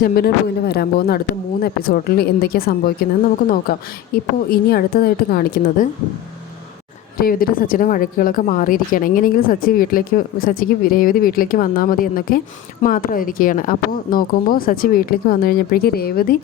ചെമ്പനൂർ പൂവിൽ വരാൻ പോകുന്ന അടുത്ത മൂന്ന് എപ്പിസോഡിൽ എന്തൊക്കെയാണ് സംഭവിക്കുന്നതെന്ന് നമുക്ക് നോക്കാം. ഇപ്പോൾ ഇനി അടുത്തതായിട്ട് കാണിക്കുന്നത് രേവതിയുടെ സച്ചിയുടെ വഴക്കുകളൊക്കെ മാറിയിരിക്കുകയാണ്. എങ്ങനെയെങ്കിലും സച്ചി വീട്ടിലേക്ക് സച്ചിക്ക് രേവതി വീട്ടിലേക്ക് വന്നാൽ മതി എന്നൊക്കെ മാത്രമായിരിക്കുകയാണ്. അപ്പോൾ നോക്കുമ്പോൾ സച്ചി വീട്ടിലേക്ക് വന്നു കഴിഞ്ഞപ്പോഴേക്ക് രേവതി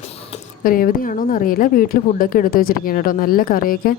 രേവതിയാണോ എന്നറിയില്ല വീട്ടിൽ ഫുഡൊക്കെ എടുത്തു വെച്ചിരിക്കുകയാണ് കേട്ടോ. നല്ല കറിയൊക്കെ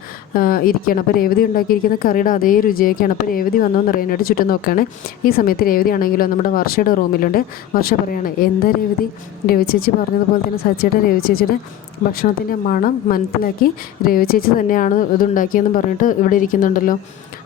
ഇരിക്കുകയാണ്. അപ്പോൾ രേവതി ഉണ്ടാക്കിയിരിക്കുന്ന കറിയുടെ അതേ രുചിയൊക്കെയാണ്. അപ്പോൾ രേവതി വന്നോ അറിയാനായിട്ട് ചുറ്റും നോക്കുകയാണ് ഈ സമയത്ത് രേവതി ആണെങ്കിലോ നമ്മുടെ വർഷയുടെ റൂമിലുണ്ട്. വർഷ പറയാണ് എന്താ രേവതി? രവി ചേച്ചി പറഞ്ഞതുപോലെ തന്നെ സച്ചിയുടെ രവി ചേച്ചിയുടെ ഭക്ഷണത്തിന്റെ മണം മനസ്സിലാക്കി രവി ചേച്ചി തന്നെയാണ് ഇതുണ്ടാക്കിയെന്ന് പറഞ്ഞിട്ട് ഇവിടെ ഇരിക്കുന്നുണ്ടല്ലോ.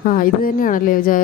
ആ ഇത് തന്നെയാണല്ലേ വിചാ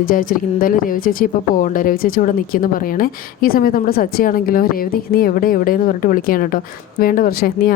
വിചാരിച്ചിരിക്കുന്നത്. എന്തായാലും രവി ചേച്ചി ഇപ്പോൾ പോകണ്ട. രവി ചേച്ചി ഇവിടെ നിൽക്കുമെന്ന് പറയണേ. ഈ സമയത്ത് നമ്മുടെ സച്ചിയാണെങ്കിലോ രേവതി നീ എവിടെ എവിടെ എന്ന് പറഞ്ഞിട്ട് വിളിക്കുകയാണ് കേട്ടോ. വേണ്ട വർഷേ നീ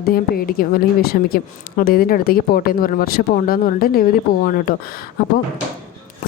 അദ്ദേഹം പേടിക്കും അല്ലെങ്കിൽ വിഷമിക്കും. അദ്ദേഹത്തിന്റെ അടുത്തേക്ക് പോട്ടെ എന്ന് പറഞ്ഞു. വർഷം പോകണ്ടെന്ന് പറഞ്ഞിട്ട് രേവതി പോവാണ് കേട്ടോ. അപ്പോൾ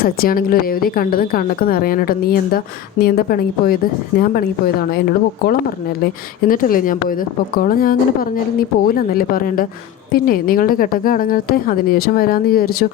സച്ചിയാണെങ്കിലും രേവതി കണ്ടതും കണ്ണൊക്കെ നിറയാൻ കേട്ടോ. നീ എന്താ നീ എന്താ പിണങ്ങിപ്പോയത്? ഞാൻ പിണങ്ങിപ്പോയതാണോ? എന്നോട് പൊക്കോളം പറഞ്ഞല്ലേ എന്നിട്ടല്ലേ ഞാൻ പോയത്? പൊക്കോളം ഞാൻ അങ്ങനെ പറഞ്ഞാലും നീ പോയില്ലെന്നല്ലേ പറയേണ്ടത്? പിന്നെ നിങ്ങളുടെ കെട്ടൊക്കെ അടങ്ങട്ടെ അതിനുശേഷം വരാമെന്ന് വിചാരിച്ചു.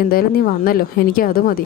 എന്തായാലും നീ വന്നല്ലോ. എനിക്ക് അത് മതി.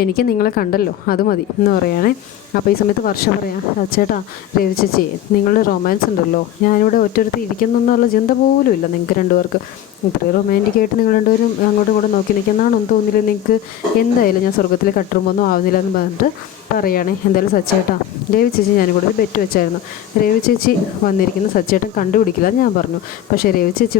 എനിക്ക് നിങ്ങളെ കണ്ടല്ലോ. അത് മതി എന്ന് പറയുകയാണേ അപ്പോൾ ഈ സമയത്ത് വർഷം പറയാം. ചേട്ടാ രവി ചേച്ചി നിങ്ങളുടെ റൊമാൻസ് ഉണ്ടല്ലോ. ഞാനിവിടെ ഒറ്റൊരുത്തി ഇരിക്കുന്നു എന്നുള്ള ചിന്ത പോലും ഇല്ല നിങ്ങൾക്ക് രണ്ടുപേർക്ക്. ഇത്രയും റൊമാന്റിക് ആയിട്ട് നിങ്ങൾ രണ്ടുപേരും അങ്ങോട്ടും ഇങ്ങോട്ടും നോക്കി നിൽക്കുന്നതാണെന്ന് തോന്നില്ല നിങ്ങൾക്ക് എന്തായാലും ഞാൻ സ്വർഗത്തിൽ കട്ടുറുമ്പൊന്നും ആവുന്നില്ല എന്ന് പറഞ്ഞിട്ട് പറയുകയാണേ. എന്തായാലും സച്ചേട്ടാ രവി ചേച്ചി ഞാൻ കൂടെ ഒരു ബെറ്റ് വെച്ചായിരുന്നു. രവി ചേച്ചി വന്നിരിക്കുന്ന സച്ചേട്ടൻ കണ്ടുപിടിക്കില്ല ഞാൻ പറഞ്ഞു. പക്ഷേ രവി ചേച്ചി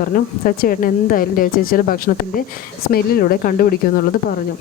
പറഞ്ഞു സച്ചേട്ടൻ എന്തായാലും രവി ചേച്ചിയുടെ ഭക്ഷണത്തിന്റെ സ്മെല്ലിലൂടെ കണ്ടുപിടിക്കും എന്നുള്ളത് പറഞ്ഞു.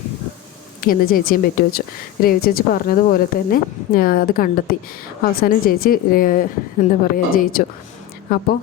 എന്ന് ചേച്ചിയും ബെറ്റ് വെച്ചു. രവി ചേച്ചി പറഞ്ഞതുപോലെ തന്നെ അത് കണ്ടെത്തി. അവസാനം ചേച്ചി എന്താ പറയുക ജയിച്ചു. അപ്പോൾ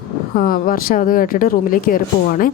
വർഷ അത് കേട്ടിട്ട് റൂമിലേക്ക് കയറി പോവാണ്.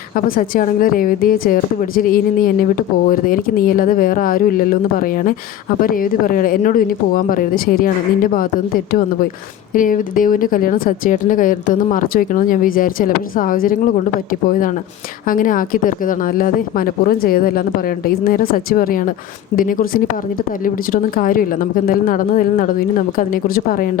അപ്പോൾ സച്ചിയാണെങ്കിൽ രേവതിയെ ചേർത്ത് പിടിച്ചിട്ട് ഇനി നീ എന്നെ വിട്ട് പോകരുത്. എനിക്ക് നീയല്ലാതെ വേറെ ആരും ഇല്ലല്ലോ എന്ന് പറയാണ്. അപ്പോൾ രേവതി പറയുകയാണ് എന്നോട് ഇനി പോകാൻ പറയരുത്. ശരിയാണ്. നിന്റെ ഭാഗത്തു നിന്ന് തെറ്റ് വന്നു പോയി രേവതി ദേവുവിന്റെ കല്യാണം സച്ചേട്ടന്റെ കയ്യത്ത് നിന്ന് മറച്ചു വയ്ക്കണമെന്ന് ഞാൻ വിചാരിച്ചില്ല പക്ഷേ സാഹചര്യങ്ങൾ കൊണ്ട് പറ്റിപ്പോയതാണ്. അങ്ങനെ ആക്കി തീർക്കിയതാണ് അല്ലാതെ മനഃപൂർവം ചെയ്തതല്ല എന്ന് പറയണ്ട. ഈ നേരം സച്ചി പറയാണ് ഇതിനെക്കുറിച്ച് ഇനി പറഞ്ഞിട്ട് തല്ലി പിടിച്ചിട്ടൊന്നും കാര്യമില്ല. നമുക്ക് എന്തായാലും നടന്നതെല്ലാം നടന്നു. ഇനി നമുക്ക് അതിനെക്കുറിച്ച് പറയണ്ട.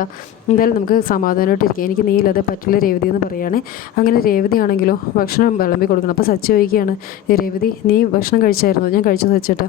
എന്തായാലും നമുക്ക് സമാധാനമായിട്ടിരിക്കാം എനിക്ക് നീ ഇല്ലാതെ പറ്റില്ല രേവതി എന്ന് പറയുകയാണ് അങ്ങനെ രേവതി ആണെങ്കിലോ ഭക്ഷണം വിളമ്പി കൊടുക്കണം. അപ്പോൾ സച്ചി ചോദിക്കുകയാണ് രേവതി നീ ഭക്ഷണം കഴിച്ചായിരുന്നോ? ഞാൻ കഴിച്ചു സച്ചേട്ടാ.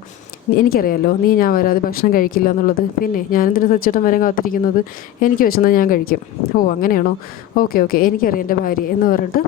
എനിക്കറിയാലോ നീ ഞാൻ വരാതെ ഭക്ഷണം കഴിക്കില്ല എന്നുള്ളത്. പിന്നെ ഞാനെന്തിനു സച്ചേട്ടൻ വരാൻ കാത്തിരിക്കുന്നത്? എനിക്ക് വിശന്നാൽ ഞാൻ കഴിക്കും. ഓ അങ്ങനെയാണോ? Okay okay. എനിക്കറിയാം എന്റെ ഭാര്യ എന്ന് പറഞ്ഞിട്ട്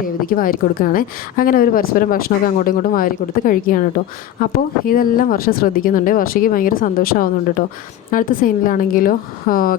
രേവതിക്ക് വാരി കൊടുക്കുകയാണ്. അങ്ങനെ അവർ പരസ്പരം ഭക്ഷണമൊക്കെ അങ്ങോട്ടും ഇങ്ങോട്ടും വാരി കൊടുത്ത് കഴിക്കുകയാണ് കേട്ടോ. അപ്പോൾ ഇതെല്ലാം വർഷം ശ്രദ്ധിക്കുന്നുണ്ട്. വർഷയ്ക്ക് ഭയങ്കര സന്തോഷമാവുന്നുണ്ട് കേട്ടോ. അടുത്ത സീനിലാണെങ്കിലോ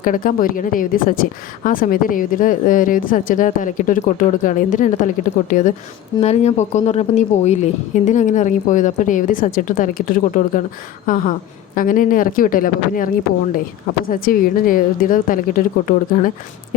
കിടക്കാൻ പോയിരിക്കുകയാണ് രേവതി സച്ചിൻ. ആ സമയത്ത് രേവതിയുടെ രേവതി സച്ചിയുടെ തലക്കിട്ട് ഒരു കൊട്ട് കൊടുക്കുകയാണ്. എന്തിനാണ് എന്റെ തലക്കിട്ട് കൊട്ടിയത്? എന്നാലും ഞാൻ പൊക്കോന്ന് പറഞ്ഞപ്പോൾ നീ പോയില്ലേ? എന്തിനങ്ങനെ ഇറങ്ങിപ്പോയത്? അപ്പോൾ രേവതി സച്ചിട്ട് തലക്കിട്ടൊരു കൊട്ട് കൊടുക്കുകയാണ്. ആഹാ. അങ്ങനെ എന്നെ ഇറക്കി വിട്ടില്ല അപ്പോൾ പിന്നെ ഇറങ്ങി പോകണ്ടേ. അപ്പോൾ സച്ചി വീണ്ടും രേവതിയുടെ തലക്കിട്ടൊരു കൊട്ട് കൊടുക്കുകയാണ്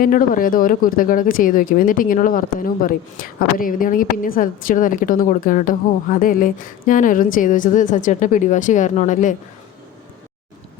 എന്നോട് പറയാതെ ഓരോ കുരുത്തക്കേടൊക്കെ ചെയ്തു വയ്ക്കും എന്നിട്ട് ഇങ്ങനെയുള്ള വർത്തമാനവും പറയും. അപ്പോൾ രേവതിയാണെങ്കിൽ പിന്നെ സച്ചിയുടെ തലക്കിട്ടൊന്ന് കൊടുക്കുകയാണ് കേട്ടോ. ഓ അതെ അല്ലേ ഞാനായിരുന്നു ചെയ്തു വെച്ചത് സച്ചേട്ടന്റെ പിടിവാശി കാരണമാണല്ലേ?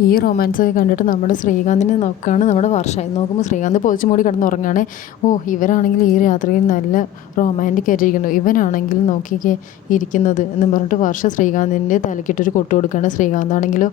ഈ റൊമാൻസ് ഒക്കെ കണ്ടിട്ട് നമ്മുടെ ശ്രീകാന്തിനെ നോക്കുകയാണ് നമ്മുടെ വർഷ നോക്കുമ്പോൾ ശ്രീകാന്ത് പൊതിച്ചു മൂടി കിടന്ന് ഉറങ്ങുകയാണ്. ഓ ഇവരാണെങ്കിൽ ഈ രാത്രിയിൽ നല്ല റൊമാന്റിക് ആയിട്ടിരിക്കുന്നു. ഇവനാണെങ്കിൽ നോക്കിക്കേ ഇരിക്കുന്നത് എന്നും പറഞ്ഞിട്ട് വർഷ ശ്രീകാന്തിന്റെ തലക്കിട്ടൊരു കൊട്ടു കൊടുക്കുകയാണ്. ശ്രീകാന്താണെങ്കിലോ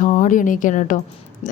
ചാടി എണീക്കുകയാണ് കേട്ടോ.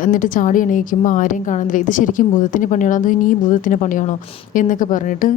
എന്നിട്ട് ചാടി എണീക്കുമ്പോൾ ആരെയും കാണുന്നില്ല. ഇത് ശരിക്കും ഭൂതത്തിന്റെ പണിയാണോ അതോ ഇനി ഭൂതത്തിന്റെ പണിയാണോ എന്നൊക്കെ പറഞ്ഞിട്ട്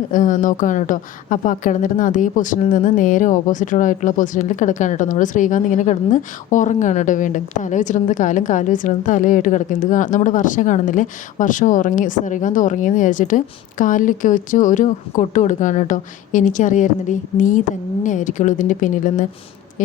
നോക്കുകയാണ് കേട്ടോ അപ്പോൾ ആ കിടന്നിരുന്ന അതേ പൊസിഷനിൽ നിന്ന് നേരെ ഓപ്പോസിറ്റോടായിട്ടുള്ള പൊസിഷനിൽ കിടക്കുകയാണ് കേട്ടോ നമ്മുടെ ശ്രീകാന്ത് ഇങ്ങനെ കിടന്ന് ഉറങ്ങുകയാണ് കേട്ടോ വീണ്ടും. തല വെച്ചിരുന്നത് കാലും കാൽ വെച്ചിരുന്നത് തലയായിട്ട് കിടക്കുന്നത് നമ്മുടെ വർഷം കാണുന്നില്ലേ? വർഷം ഉറങ്ങി ശ്രീകാന്ത് ഉറങ്ങിയെന്ന് വിചാരിച്ചിട്ട് കാലിലൊക്കെ വെച്ച് ഒരു കൊട്ട് കൊടുക്കുകയാണ് കേട്ടോ എനിക്കറിയായിരുന്നടി നീ തന്നെ ആയിരിക്കുള്ളൂ ഇതിന്റെ പിന്നിലെന്ന്.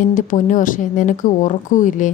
എന്റെ പൊന്നു വർഷേ നിനക്ക് ഉറക്കവുമില്ലേ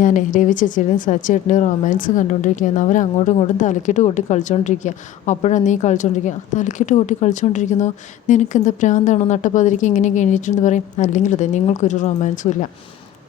ഞാൻ രവി ചേച്ചിയുടെയും സച്ചേട്ടന്റെയും റൊമാൻസ് കണ്ടുകൊണ്ടിരിക്കുകയാണ്. അവർ അങ്ങോട്ടും ഇങ്ങോട്ടും തലക്കിട്ട് കൊട്ടി കളിച്ചുകൊണ്ടിരിക്കുക അപ്പോഴാണ് നീ കളിച്ചുകൊണ്ടിരിക്കുക തലക്കിട്ട് കൊട്ടി കളിച്ചുകൊണ്ടിരിക്കുന്നു നിനക്ക് എന്താ പ്രാന്താണോ? നട്ടപ്പാതിരിക്ക് ഇങ്ങനെ കഴിഞ്ഞിട്ടുണ്ട് പറയും. അല്ലെങ്കിൽ അതെ നിങ്ങൾക്കൊരു റൊമാൻസും ഇല്ല.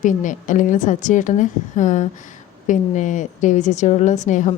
പിന്നെ അല്ലെങ്കിൽ സച്ചേട്ടന് പിന്നെ രവി ചേച്ചിയോടുള്ള സ്നേഹം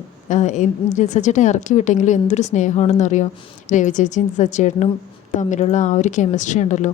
സച്ചേട്ടൻ ഇറക്കി വിട്ടെങ്കിലും എന്തൊരു സ്നേഹമാണെന്നറിയോ? രവി ചേച്ചിയും സച്ചേട്ടനും തമ്മിലുള്ള ആ ഒരു കെമിസ്ട്രി ഉണ്ടല്ലോ.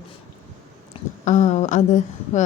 അത്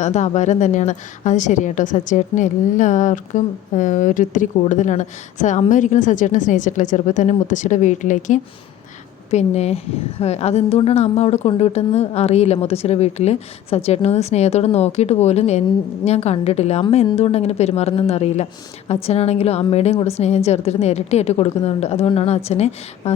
അത് അപാരം തന്നെയാണ്. അത് ശരിയാട്ടോ. സച്ചേട്ടന് എല്ലാവർക്കും ഒരിത്തിരി കൂടുതലാണ്. അമ്മ ഒരിക്കലും സച്ചേട്ടനെ സ്നേഹിച്ചിട്ടില്ല. ചെറുപ്പത്തിൽ തന്നെ മുത്തശ്ശിയുടെ വീട്ടിലേക്ക് പിന്നെ അതെന്തുകൊണ്ടാണ് അമ്മ അവിടെ കൊണ്ടുവിട്ടെന്ന് അറിയില്ല. മുത്തശ്ശിയുടെ വീട്ടിൽ സച്ചേട്ടനൊന്ന് സ്നേഹത്തോടെ നോക്കിയിട്ട് പോലും ഞാൻ കണ്ടിട്ടില്ല. അമ്മ എന്തുകൊണ്ട് അങ്ങനെ പെരുമാറുന്നതെന്ന് അറിയില്ല. അച്ഛനാണെങ്കിലും അമ്മയുടെയും കൂടെ സ്നേഹം ചേർത്തിട്ട് ഇരട്ടിയായിട്ട് കൊടുക്കുന്നുണ്ട്. അതുകൊണ്ടാണ് അച്ഛനെ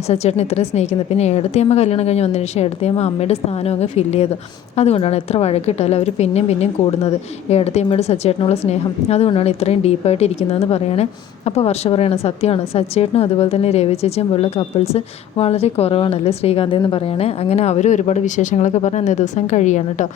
സച്ചേട്ടൻ ഇത്രയും സ്നേഹിക്കുന്നത്. പിന്നെ ഏടത്തിയമ്മ കല്യാണം കഴിഞ്ഞ് വന്നതിന് ശേഷം ഏടത്തിയമ്മ അമ്മയുടെ സ്ഥാനം അങ്ങ് ഫില്ല് ചെയ്തു. അതുകൊണ്ടാണ് എത്ര വഴക്കിട്ടാലും അവർ പിന്നെയും പിന്നെയും കൂടുന്നത്. ഏടത്തിയമ്മയുടെ സച്ചേട്ടനുള്ള സ്നേഹം. അതുകൊണ്ടാണ് ഇത്രയും ഡീപ്പായിട്ട് ഇരിക്കുന്നതെന്ന് പറയണേ. അപ്പോൾ വർഷ പറയണം സത്യമാണ്. സച്ചേട്ടനും അതുപോലെ തന്നെ രവി ചേച്ചിയും പോലുള്ള കപ്പിൾസ് വളരെ കുറവാണല്ലേ ശ്രീകാന്ത് എന്ന് പറയണേ. അങ്ങനെ അവരും ഒരുപാട് വിശേഷങ്ങളൊക്കെ പറഞ്ഞ് അന്നേ ദിവസം കഴിയാണ് കേട്ടോ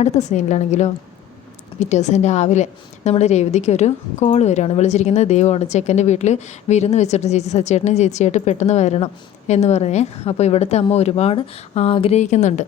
അടുത്ത സീനിലാണെങ്കിലോ പിറ്റേ ദിവസം രാവിലെ നമ്മുടെ രേവതിക്ക് ഒരു കോൾ വരുവാണ് വിളിച്ചിരിക്കുന്നത് ദൈവമാണ് ചെക്കന്റെ വീട്ടിൽ വിരുന്ന് വെച്ചിട്ട് ചേച്ചി സച്ചേട്ടനും ചേച്ചിയായിട്ട് പെട്ടെന്ന് വരണം എന്ന് പറഞ്ഞേ. അപ്പോൾ ഇവിടുത്തെ അമ്മ ഒരുപാട് ആഗ്രഹിക്കുന്നുണ്ട്.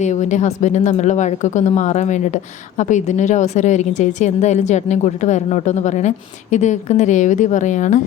ദേവുവിന്റെ ഹസ്ബൻഡും തമ്മിലുള്ള വഴക്കൊക്കെ ഒന്ന് മാറാൻ വേണ്ടിയിട്ട്. അപ്പോൾ ഇതിനൊരു അവസരമായിരിക്കും. ചേച്ചി എന്തായാലും ചേട്ടനെയും കൂട്ടിയിട്ട് വരണം കേട്ടോ എന്ന് പറയണേ. ഇത് കേൾക്കുന്ന രേവതി പറയാണ്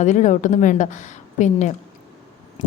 അതിൽ ഡൗട്ടൊന്നും വേണ്ട. പിന്നെ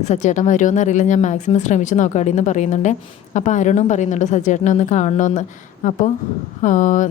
സച്ചേട്ടൻ വരുമോ അറിയില്ല. ഞാൻ മാക്സിമം ശ്രമിച്ച് നോക്കാടി എന്ന് പറയുന്നുണ്ട്. അപ്പോൾ അരുണും പറയുന്നുണ്ട് സച്ചേട്ടനെ ഒന്ന് കാണണമെന്ന് അപ്പോൾ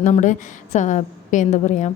നമ്മുടെ എന്താ പറയുക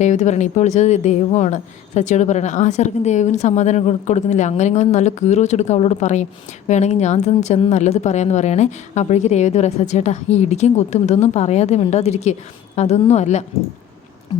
രേവതി പറയണേ ഇപ്പോൾ വിളിച്ചത് ദൈവമാണ്. സച്ചിയോട് പറയണം ആ ചെറുക്കൻ ദേവിന് സമാധാനം കൊടുക്കുന്നില്ല. അങ്ങനെ ഇങ്ങനെ നല്ല കീറി വെച്ചെടുക്കുക അവളോട് പറയും. വേണമെങ്കിൽ ഞാൻ തന്നെ ചെന്ന് നല്ലത് പറയാമെന്ന് പറയണേ. അപ്പോഴേക്ക് രേവതി പറയാം സച്ചേട്ടാ ഈ ഇടിക്കും കുത്തും ഇതൊന്നും പറയാതെ മിണ്ടാതിരിക്കുക അതൊന്നും അല്ല.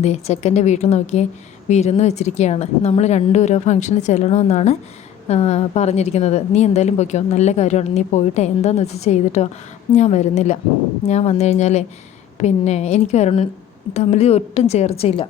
ദേ ചെക്കന്റെ വീട്ടിൽ നോക്കിയേ വിരുന്ന് വെച്ചിരിക്കുകയാണ് നമ്മൾ രണ്ടുപേരും ഫംഗ്ഷന് ചെല്ലണമെന്നാണ് പറഞ്ഞിരിക്കുന്നത്. നീ എന്തായാലും പൊയ്ക്കോ. നല്ല കാര്യമാണ്. നീ പോയിട്ട്. എന്താണെന്ന് വെച്ചാൽ ചെയ്തിട്ടോ? ഞാൻ വരുന്നില്ല. ഞാൻ വന്നു കഴിഞ്ഞാൽ പിന്നെ എനിക്ക് വരണം തമ്മിൽ ഒട്ടും ചേർച്ചയില്ല.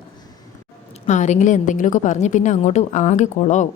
ആരെങ്കിലും എന്തെങ്കിലുമൊക്കെ പറഞ്ഞ് പിന്നെ അങ്ങോട്ട് ആകെ കുളമാവും.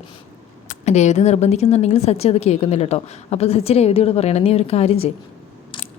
രേവതി നിർബന്ധിക്കുന്നുണ്ടെങ്കിൽ സച്ചി അത് കേൾക്കുന്നില്ല കേട്ടോ. അപ്പോൾ സച്ചി രേവതിയോട് പറയണം നീ ഒരു കാര്യം ചെയ്യും.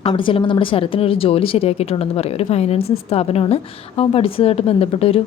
അവിടെ ചെല്ലുമ്പോൾ നമ്മുടെ ശരത്തിനൊരു ജോലി ശരിയാക്കിയിട്ടുണ്ടെന്ന് പറയും. ഒരു ഫൈനാൻസിങ് സ്ഥാപനമാണ്. അവൻ പഠിച്ചതായിട്ട് ബന്ധപ്പെട്ട ഒരു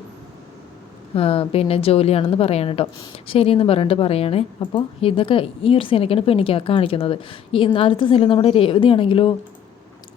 പിന്നെ ജോലിയാണെന്ന് പറയാണ് കേട്ടോ. ശരിയെന്ന് പറഞ്ഞിട്ട് പറയണേ. അപ്പോൾ ഇതൊക്കെ ഈ ഒരു സീനൊക്കെയാണ് ഇപ്പോൾ എനിക്ക് കാണിക്കുന്നത്. ഈ അടുത്ത സീനിൽ നമ്മുടെ രേവതിയാണെങ്കിലോ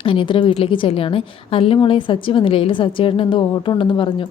അനിയത്തിയുടെ വീട്ടിലേക്ക് ചെല്ലുകയാണ്. അല്ല മോളെ സച്ചി വന്നില്ലേ? ഇതിൽ സച്ചിയേട്ടൻ എന്തോ ഓട്ടം ഉണ്ടെന്ന് പറഞ്ഞു.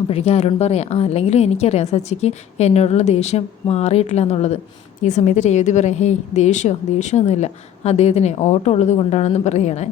അപ്പോഴേക്കും അരുൺ പറയാം അല്ലെങ്കിലും എനിക്കറിയാം സച്ചിക്ക് എന്നോടുള്ള ദേഷ്യം മാറിയിട്ടില്ല എന്നുള്ളത്. ഈ സമയത്ത് രേവതി പറയാം ഹേയ് ദേഷ്യമോ ദേഷ്യമൊന്നുമില്ല. അദ്ദേഹത്തിന് ഓട്ടം ഉള്ളത് കൊണ്ടാണെന്ന് പറയുകയാണ്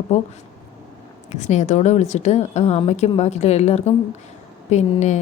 അപ്പോൾ സ്നേഹത്തോടെ വിളിച്ചിട്ട് അമ്മയ്ക്കും ബാക്കി എല്ലാവർക്കും പിന്നെ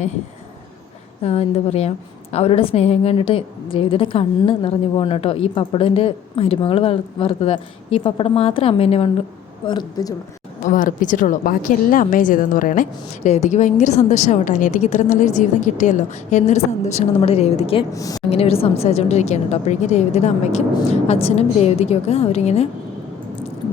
എന്താ പറയുക അവരുടെ സ്നേഹം കണ്ടിട്ട് രവിതയുടെ കണ്ണ് നിറഞ്ഞു പോകണം കേട്ടോ. ഈ പപ്പടന്റെ മരുമകൾ വറുത്തത്. ഈ പപ്പടം മാത്രമേ അമ്മേനെ കൊണ്ട് വറുപ്പിച്ചുള്ളൂ. വറുപ്പിച്ചിട്ടുള്ളൂ. ബാക്കിയെല്ലാം അമ്മയെ ചെയ്തതെന്ന് പറയണേ. രേവതിക്ക് ഭയങ്കര സന്തോഷമാവട്ടെ അനിയത്തിക്ക് ഇത്ര നല്ലൊരു ജീവിതം കിട്ടിയല്ലോ. എന്നൊരു സന്തോഷമാണ് നമ്മുടെ രേവതിക്ക്. അങ്ങനെ ഒരു സംസാരിച്ചുകൊണ്ടിരിക്കുകയാണ് കേട്ടോ. അപ്പോഴേക്കും രേവതിയുടെ അമ്മയ്ക്കും അച്ഛനും രേവതിക്കും ഒക്കെ അവരിങ്ങനെ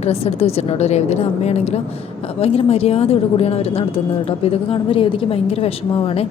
ഡ്രസ്സ് എടുത്ത് വെച്ചിട്ടുണ്ട് രേവതിയുടെ അമ്മയാണെങ്കിലും ഭയങ്കര മര്യാദയോട് കൂടിയാണ് അവർ നടത്തുന്നത് കേട്ടോ. അപ്പോൾ ഇതൊക്കെ കാണുമ്പോൾ രേവതിക്ക് ഭയങ്കര വിഷമമാണ്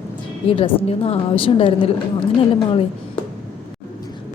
ഈ ഡ്രസ്സിന്റെ ഒന്നും ആവശ്യം ഉണ്ടായിരുന്നില്ല. അങ്ങനെയല്ല മോളെ?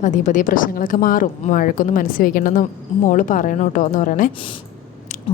പതിയെ പതിയെ പ്രശ്നങ്ങളൊക്കെ മാറും. വഴക്കൊന്നും മനസ്സിൽ വയ്ക്കേണ്ടെന്ന് മോൾ പറയണം കേട്ടോ എന്ന് പറയണേ.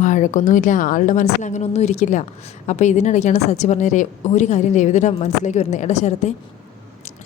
വഴക്കൊന്നുമില്ല. ആളുടെ മനസ്സിൽ അങ്ങനെ ഒന്നും ഇരിക്കില്ല. അപ്പോൾ ഇതിനിടയ്ക്കാണ് സച്ചി പറഞ്ഞ ഒരു കാര്യം രേവതിയുടെ മനസ്സിലേക്ക് വരുന്നത്. എടാ ശരത്തെ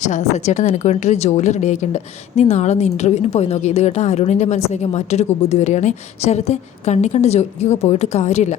സച്ചേട്ടൻ നിനക്ക് വേണ്ടിയിട്ടൊരു ജോലി റെഡിയാക്കിയിട്ടുണ്ട്. നീ നാളെ ഒന്ന് ഇന്റർവ്യൂവിന് പോയി നോക്കി. ഇത് കേട്ടാൽ അരുണിന്റെ മനസ്സിലേക്ക് മറ്റൊരു കുബുദ്ധി വരികയാണേ. ശരത്തെ കണ്ണി കണ്ട് ജോലിക്കൊക്കെ പോയിട്ട് കാര്യമില്ല.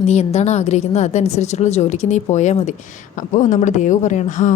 നീ എന്താണ് ആഗ്രഹിക്കുന്നത്? അതനുസരിച്ചുള്ള ജോലിക്ക് നീ പോയാൽ മതി. അപ്പോൾ നമ്മുടെ ദേവ് പറയണം ഹാ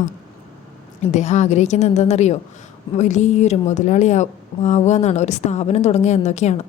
ഇദ്ദേഹം ആഗ്രഹിക്കുന്നത് എന്താണെന്നറിയോ? വലിയൊരു മുതലാളി ആവുക എന്നാണ് ഒരു സ്ഥാപനം തുടങ്ങുക എന്നൊക്കെയാണ്.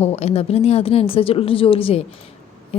ഓ എന്നാൽ പിന്നെ നീ അതിനനുസരിച്ചുള്ളൊരു ജോലി ചെയ്യേ.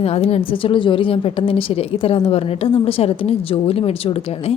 അതിനനുസരിച്ചുള്ള ജോലി ഞാൻ പെട്ടെന്ന് തന്നെ ശരിയാക്കി തരാമെന്ന് പറഞ്ഞിട്ട് നമ്മുടെ ശരത്തിന് ജോലി മേടിച്ചു കൊടുക്കുകയാണേ.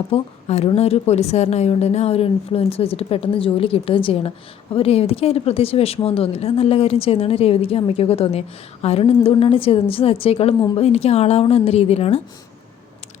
അപ്പോൾ അരുൺ ഒരു പോലീസുകാരനായതുകൊണ്ട് തന്നെ ആ ഒരു ഇൻഫ്ലുവൻസ് വെച്ചിട്ട് പെട്ടെന്ന് ജോലി കിട്ടുകയും ചെയ്യണം. അപ്പോൾ രേവതിക്ക് അതിൽ പ്രത്യേകിച്ച് വിഷമവും തോന്നില്ല. നല്ല കാര്യം ചെയ്യുന്നതാണ് രേവതിക്കും അമ്മയ്ക്കൊക്കെ തോന്നിയത് അരുൺ എന്തുകൊണ്ടാണ് ചെയ്തതെന്ന് വെച്ചാൽ അച്ചേക്കാളും മുമ്പ് എനിക്ക് ആളാവണം എന്ന രീതിയിലാണ്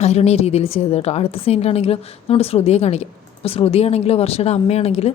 അരുൺ ഈ രീതിയിൽ ചെയ്തത് കേട്ടോ. അടുത്ത സീനിലാണെങ്കിലും നമ്മുടെ ശ്രുതിയെ കാണിക്കും. അപ്പോൾ ശ്രുതിയാണെങ്കിലോ വർഷയുടെ അമ്മയാണെങ്കിൽ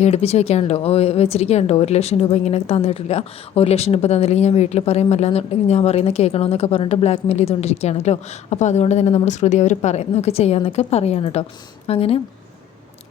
പേടിപ്പിച്ച് വെക്കാണല്ലോ വെച്ചിരിക്കുകയാണല്ലോ ഒരു ലക്ഷം രൂപ ഇങ്ങനെ തന്നിട്ടില്ല. ഒരു ലക്ഷം രൂപ തന്നില്ലെങ്കിൽ ഞാൻ വീട്ടിൽ പറയും അല്ലാന്നുണ്ടെങ്കിൽ ഞാൻ പറയുന്ന കേൾക്കണമെന്നൊക്കെ പറഞ്ഞിട്ട് ബ്ലാക്ക് മെയിൽ ചെയ്തുകൊണ്ടിരിക്കുകയാണല്ലോ അപ്പോൾ അതുകൊണ്ട് തന്നെ നമ്മുടെ ശ്രുതി അവർ പറയുന്നൊക്കെ ചെയ്യാമെന്നൊക്കെ പറയാണ് കേട്ടോ അങ്ങനെ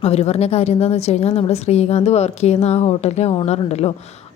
അവർ പറഞ്ഞ കാര്യം എന്താണെന്ന് വെച്ച് കഴിഞ്ഞാൽ നമ്മുടെ ശ്രീകാന്ത് വർക്ക് ചെയ്യുന്ന ആ ഹോട്ടലിലെ ഓണർ ഉണ്ടല്ലോ.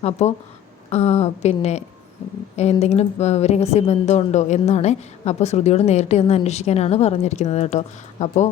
അപ്പോൾ പിന്നെ എന്തെങ്കിലും രഹസ്യ ബന്ധമുണ്ടോ എന്നാണ് അപ്പോൾ ശ്രുതിയോട് നേരിട്ട് ചെന്ന് അന്വേഷിക്കാനാണ് പറഞ്ഞിരിക്കുന്നത് കേട്ടോ അപ്പോൾ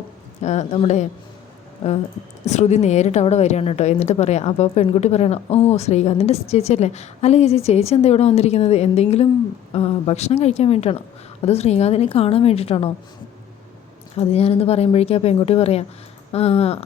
നമ്മുടെ ശ്രുതി നേരിട്ട് അവിടെ വരികയാണ് കേട്ടോ. എന്നിട്ട് പറയാം അപ്പോൾ പെൺകുട്ടി പറയണം ഓ ശ്രീകാന്തിന്റെ ചേച്ചിയല്ലേ? അല്ല ചേച്ചി ചേച്ചി എന്താ ഇവിടെ വന്നിരിക്കുന്നത്? എന്തെങ്കിലും ഭക്ഷണം കഴിക്കാൻ വേണ്ടിയിട്ടാണോ അതോ ശ്രീകാന്തിനെ കാണാൻ വേണ്ടിയിട്ടാണോ അത് ഞാനെന്ന് പറയുമ്പോഴേക്കും ആ പെൺകുട്ടി പറയാം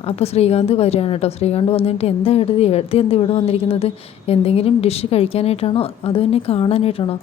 അപ്പോൾ ശ്രീകാന്ത് വരികയാണ് കേട്ടോ. ശ്രീകാന്ത് വന്നിട്ട് എന്താ എഴുതി എഴുതി എന്താ ഇവിടെ വന്നിരിക്കുന്നത്? എന്തെങ്കിലും ഡിഷ് കഴിക്കാനായിട്ടാണോ? അതോ എന്നെ കാണാനായിട്ടാണോ?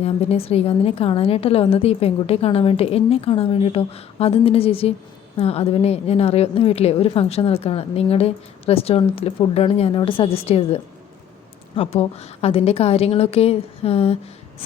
ഞാൻ പിന്നെ ശ്രീകാന്തിനെ കാണാനായിട്ടല്ല വന്നത്. ഈ പെൺകുട്ടിയെ കാണാൻ വേണ്ടി എന്നെ കാണാൻ വേണ്ടിയിട്ടോ അതെന്തിനാ ചേച്ചി? അത് പിന്നെ ഞാൻ അറിയുന്ന വീട്ടിലെ ഒരു ഫംഗ്ഷൻ നടക്കുകയാണ് നിങ്ങളുടെ റെസ്റ്റോറന്റിൽ ഫുഡാണ് ഞാനവിടെ സജസ്റ്റ് ചെയ്തത്. അപ്പോൾ അതിന്റെ കാര്യങ്ങളൊക്കെ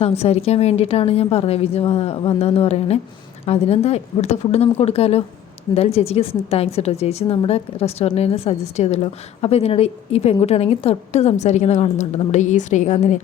സംസാരിക്കാൻ വേണ്ടിയിട്ടാണ് ഞാൻ പറഞ്ഞത്. വിജ വന്നതെന്ന് പറയണേ. അതിനെന്താ ഇവിടുത്തെ ഫുഡ് നമുക്ക് കൊടുക്കാമല്ലോ എന്തായാലും ചേച്ചിക്ക് താങ്ക്സ് കേട്ടോ ചേച്ചി നമ്മുടെ റെസ്റ്റോറന്റിനെ സജസ്റ്റ് ചെയ്തല്ലോ. അപ്പോൾ ഇതിനിടെ ഈ പെൺകുട്ടിയാണെങ്കിൽ തൊട്ട് സംസാരിക്കുന്ന കാണുന്നുണ്ട് നമ്മുടെ ഈ ശ്രീകാന്തിനെ.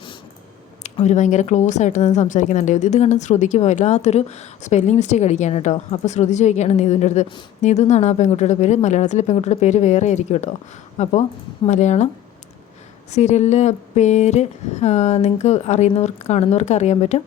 അവർ ഭയങ്കര ക്ലോസ് ആയിട്ട് നിന്ന് സംസാരിക്കുന്നുണ്ട്. ഇത് കണ്ട് ശ്രുതിക്ക് വല്ലാത്തൊരു സ്പെല്ലിംഗ് മിസ്റ്റേക്ക് അടിക്കുകയാണ് കേട്ടോ അപ്പോൾ ശ്രുതി ചോദിക്കുകയാണ് നീതുവിന്റെ അടുത്ത് നീതു എന്നാണ് ആ പെൺകുട്ടിയുടെ പേര്? മലയാളത്തിലെ പെൺകുട്ടിയുടെ പേര് വേറെ ആയിരിക്കും കേട്ടോ അപ്പോൾ മലയാളം സീരിയലിലെ പേര് നിങ്ങൾക്ക് അറിയുന്നവർക്ക് കാണുന്നവർക്ക് അറിയാൻ പറ്റും.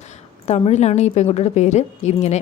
തമിഴിലാണ് ഈ പെൺകുട്ടിയുടെ പേര് ഇങ്ങനെ.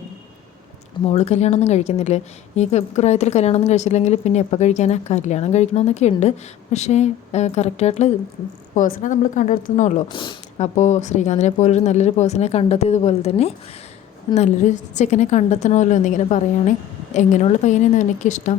മോൾ കല്യാണമൊന്നും കഴിക്കുന്നില്ലേ? ഈ പ്രായത്തിൽ കല്യാണമൊന്നും കഴിച്ചില്ലെങ്കിൽ പിന്നെ എപ്പോൾ കഴിക്കാനാ? കല്യാണം കഴിക്കണമെന്നൊക്കെ ഉണ്ട്. പക്ഷേ കറക്റ്റായിട്ടുള്ള പേഴ്സണെ നമ്മൾ കണ്ടെത്തണമല്ലോ. അപ്പോൾ ശ്രീകാന്തിനെ പോലൊരു നല്ലൊരു പേഴ്സണെ കണ്ടെത്തിയതുപോലെ തന്നെ നല്ലൊരു ചെക്കനെ കണ്ടെത്തണമല്ലോ എന്നിങ്ങനെ പറയുകയാണെങ്കിൽ എങ്ങനെയുള്ള പയ്യനെയാണ് എനിക്കിഷ്ടം?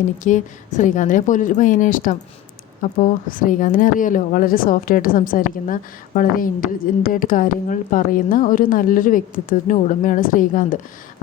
എനിക്ക് ശ്രീകാന്തിനെ പോലൊരു പയ്യനെ ഇഷ്ടം. അപ്പോൾ ശ്രീകാന്തിനെ അറിയാലോ വളരെ സോഫ്റ്റായിട്ട് സംസാരിക്കുന്ന വളരെ ഇന്റലിജന്റായിട്ട് കാര്യങ്ങൾ പറയുന്ന ഒരു നല്ലൊരു വ്യക്തിത്വത്തിന് ഉടമയാണ് ശ്രീകാന്ത്.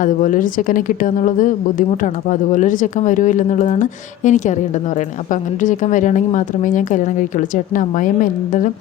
അതുപോലെ ഒരു ചെക്കനെ കിട്ടുക എന്നുള്ളത് ബുദ്ധിമുട്ടാണ്. അപ്പോൾ അതുപോലെ ഒരു ചെക്കൻ വരുമോ ഇല്ലെന്നുള്ളതാണ് എനിക്കറിയേണ്ടതെന്ന് പറയുന്നത്. അപ്പോൾ അങ്ങനെ ഒരു ചെക്കൻ വരികയാണെങ്കിൽ മാത്രമേ ഞാൻ കല്യാണം കഴിക്കുള്ളൂ. ചേട്ടൻ അമ്മായിയമ്മ എന്തായാലും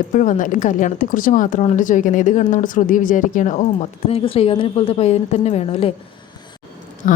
എപ്പോഴും വന്നാലും കല്യാണത്തെക്കുറിച്ച് മാത്രമാണല്ലോ ചോദിക്കുന്നത്. ഇത് കണ്ട് നമ്മുടെ ശ്രുതി വിചാരിക്കുകയാണ് ഓ മൊത്തത്തിൽ എനിക്ക് ശ്രീകാന്തിനെ പോലത്തെ പയ്യനെ തന്നെ വേണം അല്ലേ?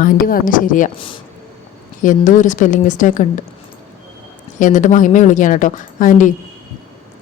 ആന്റി പറഞ്ഞ് ശരിയാ. എന്തോ ഒരു സ്പെല്ലിംഗ് മിസ്റ്റേക്ക് ഉണ്ട്. എന്നിട്ട് മഹിമ വിളിക്കുകയാണ് കേട്ടോ. ആന്റി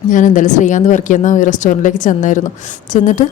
ഞാൻ എന്തായാലും ശ്രീകാന്ത് വർക്ക് ചെയ്യുന്ന റെസ്റ്റോറന്റിലേക്ക് ചെന്നായിരുന്നു. ചെന്നിട്ട്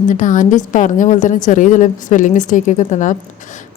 എന്നിട്ട് ആന്റി പറഞ്ഞ പോലെ തന്നെ ചെറിയ ചില സ്പെല്ലിംഗ് മിസ്റ്റേക്കൊക്കെ തന്നെ ആ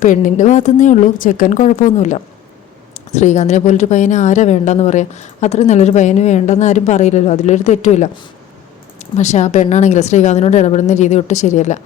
പെണ്ണിന്റെ ഭാഗത്തുനിന്നേ ഉള്ളൂ. ചെക്കൻ കുഴപ്പമൊന്നുമില്ല. ശ്രീകാന്തിനെ പോലൊരു പയ്യനെ ആരാ വേണ്ടെന്ന് പറയാം? അത്രയും നല്ലൊരു പയ്യന് വേണ്ടെന്ന് ആരും പറയില്ലല്ലോ. അതിലൊരു തെറ്റുമില്ല. പക്ഷെ ആ പെണ്ണാണെങ്കിൽ ശ്രീകാന്തിനോട് ഇടപെടുന്ന രീതി ഒട്ടും ശരിയല്ല.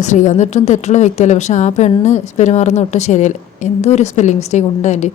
ശ്രീകാന്ത് ഒട്ടും തെറ്റുള്ള വ്യക്തിയല്ല. പക്ഷെ ആ പെണ്ണ് പെരുമാറുന്ന ഒട്ടും ശരിയല്ല. എന്തോ ഒരു സ്പെല്ലിംഗ് മിസ്റ്റേക്ക് ഉണ്ട് ആന്റി.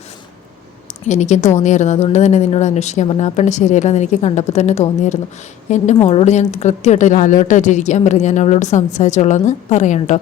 എനിക്കും തോന്നിയായിരുന്നു. അതുകൊണ്ട് തന്നെ നിന്നോട് അന്വേഷിക്കാൻ പറഞ്ഞു. ആ പെണ്ണ് ശരിയല്ല എനിക്ക് കണ്ടപ്പോൾ തന്നെ തോന്നിയായിരുന്നു. എന്റെ മോളോട് ഞാൻ കൃത്യമായിട്ട് അലേർട്ടായിട്ടിരിക്കാൻ പറയും ഞാൻ അവളോട് സംസാരിച്ചോളാം എന്ന് പറയാം കേട്ടോ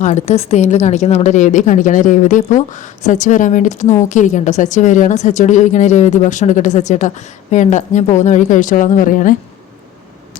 അടുത്ത സ്ക്രീനിൽ കാണിക്കുന്ന നമ്മുടെ രേവതി കാണിക്കണം രേവതി അപ്പോൾ സച്ചി വരാൻ വേണ്ടിയിട്ട് നോക്കിയിരിക്കണ്ടോ സച്ചി വരികയാണ്? സച്ചിയോട് ചോദിക്കണേ രേവതി ഭക്ഷണം എടുക്കട്ടെ സച്ചേട്ടാ? വേണ്ട ഞാൻ പോകുന്ന വഴി കഴിച്ചോളാം എന്ന് പറയുകയാണേ.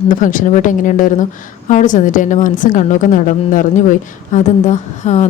ഇന്ന് ഫംഗ്ഷന് പോയിട്ട് എങ്ങനെയുണ്ടായിരുന്നു? അവിടെ ചെന്നിട്ട് എന്റെ മനസ്സും കണ്ണൊക്കെ നട നിറഞ്ഞു പോയി അതെന്താ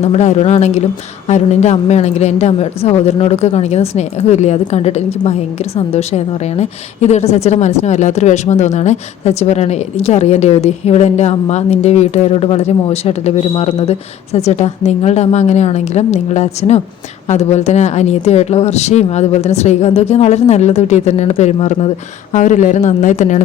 നമ്മുടെ അരുണാണെങ്കിലും അരുണിന്റെ അമ്മയാണെങ്കിലും എന്റെ അമ്മയുടെ സഹോദരനോടൊക്കെ കാണിക്കുന്ന സ്നേഹമില്ലേ? അത് കണ്ടിട്ട് എനിക്ക് ഭയങ്കര സന്തോഷമായെന്ന് പറയണേ. ഇത് കേട്ട് സച്ചിയുടെ മനസ്സിന് വല്ലാത്തൊരു വിഷമം തോന്നുകയാണ്. സച്ചി പറയണേ എനിക്കറിയാം രേവതി ഇവിടെ എന്റെ അമ്മ നിന്റെ വീട്ടുകാരോട് വളരെ മോശമായിട്ടല്ലേ പെരുമാറുന്നത്. സച്ചേട്ടാ നിങ്ങളുടെ അമ്മ അങ്ങനെയാണെങ്കിലും നിങ്ങളുടെ അച്ഛനും അതുപോലെ തന്നെ അനിയത്തിയായിട്ടുള്ള വർഷയും അതുപോലെ തന്നെ ശ്രീകാന്തൊക്കെ വളരെ നല്ല വീട്ടിൽ തന്നെയാണ് പെരുമാറുന്നത്. അവരെല്ലാവരും നന്നായി തന്നെയാണ്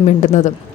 മിണ്ടുന്നത്.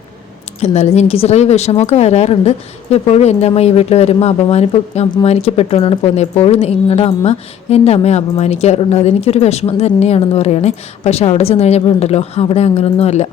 എന്നാലും എനിക്ക് ചെറിയ വിഷമമൊക്കെ വരാറുണ്ട്. എപ്പോഴും എന്റെ അമ്മ ഈ വീട്ടിൽ വരുമ്പോൾ അപമാനിപ്പ് അപമാനിക്കപ്പെട്ടുകൊണ്ടാണ് പോകുന്നത്. എപ്പോഴും നിങ്ങളുടെ അമ്മ എന്റെ അമ്മയെ അപമാനിക്കാറുണ്ട്. അതെനിക്കൊരു വിഷമം തന്നെയാണെന്ന് പറയണേ. പക്ഷെ അവിടെ ചെന്ന് കഴിഞ്ഞപ്പോൾ ഉണ്ടല്ലോ അവിടെ അങ്ങനൊന്നും അല്ല.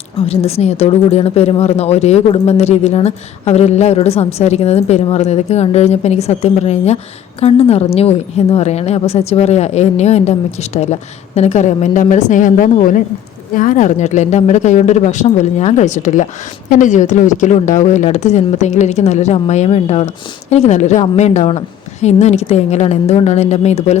അവരെന്ത് സ്നേഹത്തോടു കൂടിയാണ് പെരുമാറുന്നത്? ഒരേ കുടുംബം എന്ന രീതിയിലാണ് അവരെല്ലാവരോടും സംസാരിക്കുന്നതും പെരുമാറുന്നത്. ഇതൊക്കെ കണ്ടു കഴിഞ്ഞപ്പോൾ എനിക്ക് സത്യം പറഞ്ഞു കഴിഞ്ഞാൽ കണ്ണ് നിറഞ്ഞു പോയി എന്ന് പറയണേ. അപ്പോൾ സച്ചി പറയാ എന്നെയോ എന്റെ അമ്മയ്ക്ക് ഇഷ്ടമല്ല. നിനക്കറിയാം എന്റെ അമ്മയുടെ സ്നേഹം എന്താണെന്ന് പോലും ഞാൻ അറിഞ്ഞിട്ടില്ല. എന്റെ അമ്മയുടെ കൈകൊണ്ട് ഒരു ഭക്ഷണം പോലും ഞാൻ കഴിച്ചിട്ടില്ല. എന്റെ ജീവിതത്തിൽ ഒരിക്കലും ഉണ്ടാവുകയില്ല. അടുത്ത ജന്മത്തെങ്കിലും എനിക്ക് നല്ലൊരു അമ്മയമ്മ ഉണ്ടാവണം. എനിക്ക് നല്ലൊരു അമ്മ ഉണ്ടാവണം. ഇന്നും എനിക്ക് തേങ്ങലാണ്. എന്തുകൊണ്ടാണ് എന്റെ അമ്മ ഇതുപോലെ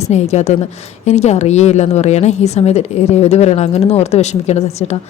സ്നേഹിക്കാത്തതെന്ന് എനിക്ക് അറിയേയില്ല എന്ന് പറയണേ. ഈ സമയത്ത് രേവതി പറയണം. അങ്ങനെയൊന്നും ഓർത്ത് വിഷമിക്കേണ്ട സച്ചേട്ടാ.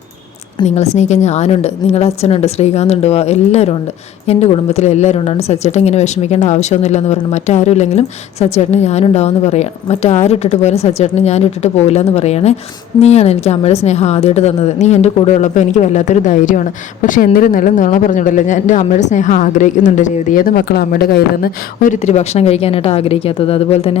നിങ്ങളെ സ്നേഹിക്കാൻ ഞാനുണ്ട് നിങ്ങളുടെ അച്ഛനുണ്ട് ശ്രീകാന്തുണ്ട് എല്ലാവരും ഉണ്ട് എന്റെ കുടുംബത്തിൽ എല്ലാവരും ഉണ്ട് സച്ചേട്ടൻ ഇങ്ങനെ വിഷമിക്കേണ്ട ആവശ്യമൊന്നുമില്ല എന്ന് പറയുന്നത് മറ്റാരും ഇല്ലെങ്കിലും സച്ചേട്ടന് ഞാനുണ്ടാവുമെന്ന് പറയണം. മറ്റാരിട്ടിട്ട് പോയാലും സച്ചേട്ടന് ഞാൻ ഇട്ടിട്ട് പോകില്ല എന്ന് പറയണേ. നീയാണ് എനിക്ക് അമ്മയുടെ സ്നേഹം ആദ്യമായിട്ട് തന്നത്. നീ എന്റെ കൂടെ ഉള്ളപ്പോൾ എനിക്ക് വല്ലാത്തൊരു ധൈര്യമാണ്. പക്ഷേ എന്നിരുന്നാലും നുണ പറഞ്ഞിട്ടല്ലോ ഞാൻ എന്റെ അമ്മയുടെ സ്നേഹം ആഗ്രഹിക്കുന്നുണ്ട് രേവതി. ഏത് മക്കളും അമ്മയുടെ കയ്യിൽ നിന്ന് ഒരിത്തിരി ഭക്ഷണം കഴിക്കാനായിട്ട് ആഗ്രഹിക്കാത്തത്? അതുപോലെ തന്നെ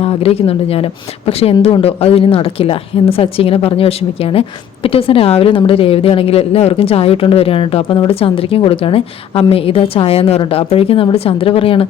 ആഗ്രഹിക്കുന്നുണ്ട് ഞാനും. പക്ഷേ എന്തുകൊണ്ടോ അതിനി നടക്കില്ല എന്ന് സച്ചി ഇങ്ങനെ പറഞ്ഞ് വിഷമിക്കുകയാണ്. പിറ്റേ ദിവസം രാവിലെ നമ്മുടെ രേവതി ആണെങ്കിൽ എല്ലാവർക്കും ചായ ഇട്ടുകൊണ്ട് വരികയാണ് കേട്ടോ. അപ്പോൾ നമ്മുടെ ചന്ദ്രയ്ക്കും കൊടുക്കുകയാണ് അമ്മേ ഇതാ ചായ എന്ന് പറഞ്ഞിട്ട്. അപ്പോഴേക്കും നമ്മുടെ ചന്ദ്ര പറയാണ്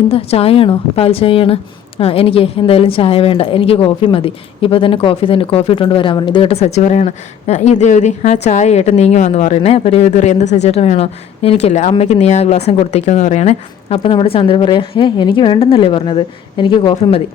എന്താ ചായയാണോ? പാൽ ചായയാണ്? ആ എനിക്ക് എന്തായാലും ചായ വേണ്ട എനിക്ക് കോഫി മതി. ഇപ്പോൾ തന്നെ കോഫി തന്നെ കോഫി ഇട്ടുകൊണ്ട് വരാൻ പറഞ്ഞു. ഇത് കേട്ട് സച്ചി പറയാണ് "ആ, ഈ രേവതി ആ ചായ ഏട്ട് നീങ്ങുവാന്ന് പറയണേ അപ്പോൾ രേവതി പറയും എന്ത് സച്ചേട്ടൻ വേണോ? എനിക്കല്ല അമ്മയ്ക്ക് നീ ആ ഗ്ലാസ്സും കൊടുത്തേക്കോ എന്ന് പറയണേ. അപ്പോൾ നമ്മുടെ ചന്ദ്ര പറയാം ഏ എനിക്ക് വേണ്ടെന്നല്ലേ പറഞ്ഞത് എനിക്ക് കോഫി മതി.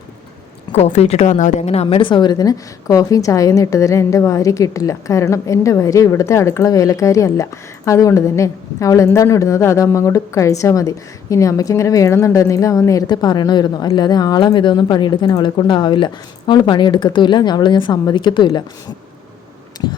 കോഫി ഇട്ടിട്ട് വന്നാൽ മതി. അങ്ങനെ അമ്മയുടെ സൗകര്യത്തിന് കോഫിയും ചായയും ഇട്ടതിന് എന്റെ ഭാര്യയ്ക്ക് കിട്ടില്ല. കാരണം എന്റെ ഭാര്യ ഇവിടുത്തെ അടുക്കള വേലക്കാരി അല്ല. അതുകൊണ്ട് തന്നെ അവൾ എന്താണ് ഇടുന്നത് അത് അമ്മ കൊണ്ട് കഴിച്ചാൽ മതി. ഇനി അമ്മയ്ക്ക് ഇങ്ങനെ വേണമെന്നുണ്ടെങ്കിൽ അവൻ നേരത്തെ പറയണമായിരുന്നു. അല്ലാതെ ആളാം ഇതൊന്നും പണിയെടുക്കാൻ അവളെ കൊണ്ടാവില്ല അവൾ പണിയെടുക്കത്തുമില്ല. അവളെ ഞാൻ സമ്മതിക്കത്തുമില്ല.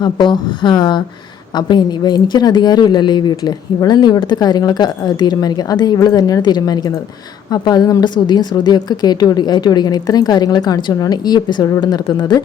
അപ്പോൾ അപ്പോൾ ഇനി എനിക്കൊരു അധികാരം ഇല്ലല്ലോ ഈ വീട്ടിൽ ഇവളല്ലേ ഇവിടുത്തെ കാര്യങ്ങളൊക്കെ തീരുമാനിക്കുന്നത് അതെ ഇവൾ തന്നെയാണ് തീരുമാനിക്കുന്നത്. അപ്പോൾ അത് നമ്മുടെ ശ്രുതിയും ശ്രുതിയും ഒക്കെ കയറ്റി ഓടി കയറ്റി ഓടിക്കണം. ഇത്രയും കാര്യങ്ങളെ കാണിച്ചുകൊണ്ടാണ് ഈ എപ്പിസോഡ് ഇവിടെ നിർത്തുന്നത്.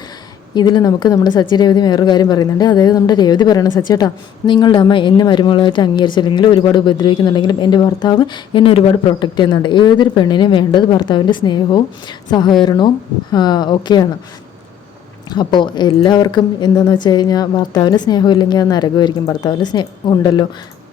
ഇതിൽ നമുക്ക് നമ്മുടെ സച്ചി രേവതി വേറൊരു കാര്യം പറയുന്നുണ്ട്. അതായത് നമ്മുടെ രേവതി പറയണം സച്ചേട്ടാ നിങ്ങളുടെ അമ്മ എന്നെ മരുമകളായിട്ട് അംഗീകരിച്ചില്ലെങ്കിൽ ഒരുപാട് ഉപദ്രവിക്കുന്നുണ്ടെങ്കിലും എന്റെ ഭർത്താവ് എന്നെ ഒരുപാട് പ്രൊട്ടക്റ്റ് ചെയ്യുന്നുണ്ട്. ഏതൊരു പെണ്ണിനും വേണ്ടത് ഭർത്താവിന്റെ സ്നേഹവും സഹകരണവും ഒക്കെയാണ്. അപ്പോൾ എല്ലാവർക്കും എന്താണെന്ന് വെച്ച് കഴിഞ്ഞാൽ ഭർത്താവിന്റെ സ്നേഹം ഇല്ലെങ്കിൽ അത് നരകമായിരിക്കും. ഭർത്താവിന്റെ സ്നേഹം ഉണ്ടല്ലോ.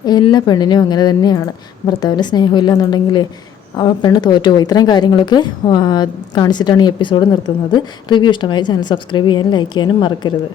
എല്ലാ പെണ്ണിനും അങ്ങനെ തന്നെയാണ്. ഭർത്താവിന്റെ സ്നേഹം ഇല്ലാന്നുണ്ടെങ്കിൽ ആ പെണ്ണ് തോറ്റുപോയി. ഇത്രയും കാര്യങ്ങളൊക്കെ കാണിച്ചിട്ടാണ് ഈ എപ്പിസോഡ് നിർത്തുന്നത്. റിവ്യൂ ഇഷ്ടമായ ചാനൽ സബ്സ്ക്രൈബ് ചെയ്യാനും ലൈക്ക് ചെയ്യാനും മറക്കരുത്.